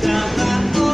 Trabalho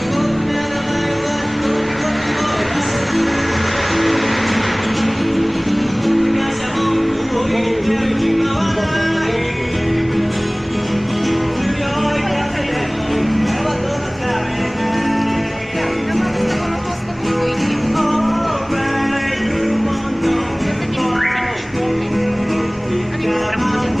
Thank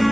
you.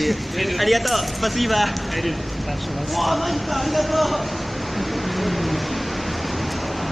しありがとう。パスイバーかありがとう。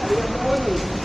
ありがとう。